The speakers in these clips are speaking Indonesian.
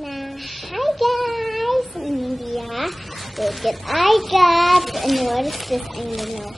Hi guys, ini dia. Look at I got. And what is this? Know.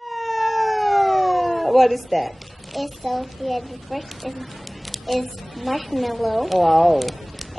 Ah, What is that? It's Sophia. The first is, is marshmallow. Wow.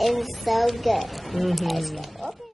It's so good. Let's go open.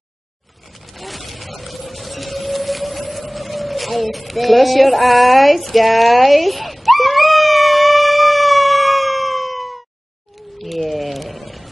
Is this? Close your eyes, guys.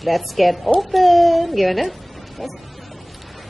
Let's get open. Gimana? Yes.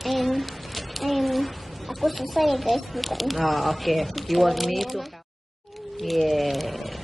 I'm, I'm, aku susah ya guys bukanya. Oh, okay. You want me to? Yeah.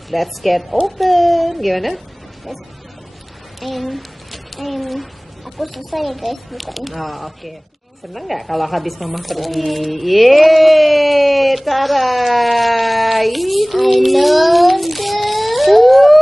Let's get open. Gimana? Yes. I'm, I'm, aku susah ya guys bukanya. Oh, oke. Seneng nggak kalau habis mama pergi? Yeay, Tara. I love this.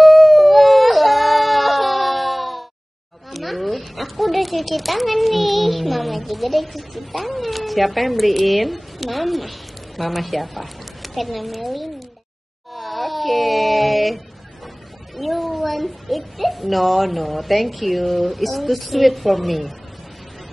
Mama, aku udah cuci tangan nih. Hmm. Mama juga udah cuci tangan. Siapa yang beliin? Mama, Mama siapa? karena Melinda. Oke. You want eat this? No, no, thank you. It's too Okay. sweet for me.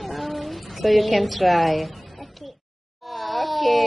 Oh, So you can try. Okay. Oke.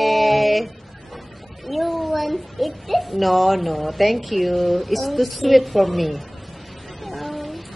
You want eat this? No, no, thank you. It's too Okay. sweet for me.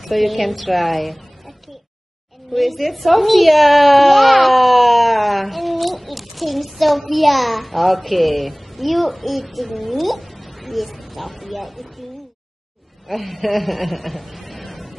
Oh, So you can try. Okay. And Who is it? Sophia. and me eating Sophia. Okay. You eating me? Yes, Sophia eating me.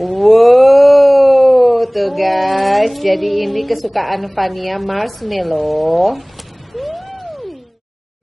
wow, tuh guys. Jadi ini kesukaan Vania marshmallow. Hmm.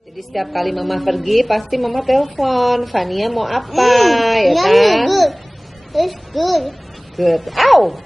Jadi setiap kali mama pergi pasti mama telepon. Vania mau apa, Mm, ya yummy, kan? good. It's good. Good. Ow.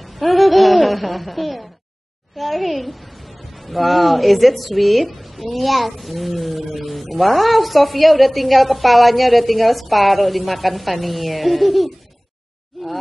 Wow, is it sweet? Yes. Hmm. Wow, Sofia udah tinggal kepalanya, udah tinggal separuh dimakan Vania.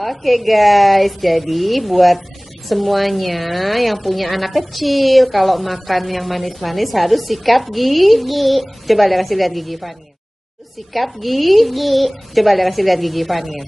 Oke guys, jadi buat semuanya yang punya anak kecil, kalau makan yang manis-manis harus sikat gigi. Gigi. Coba lihat kasih lihat gigi. Harus sikat gigi. Gigi. Coba lihat kasih lihat gigi Vania.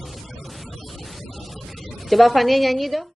va a Fania, ñañito?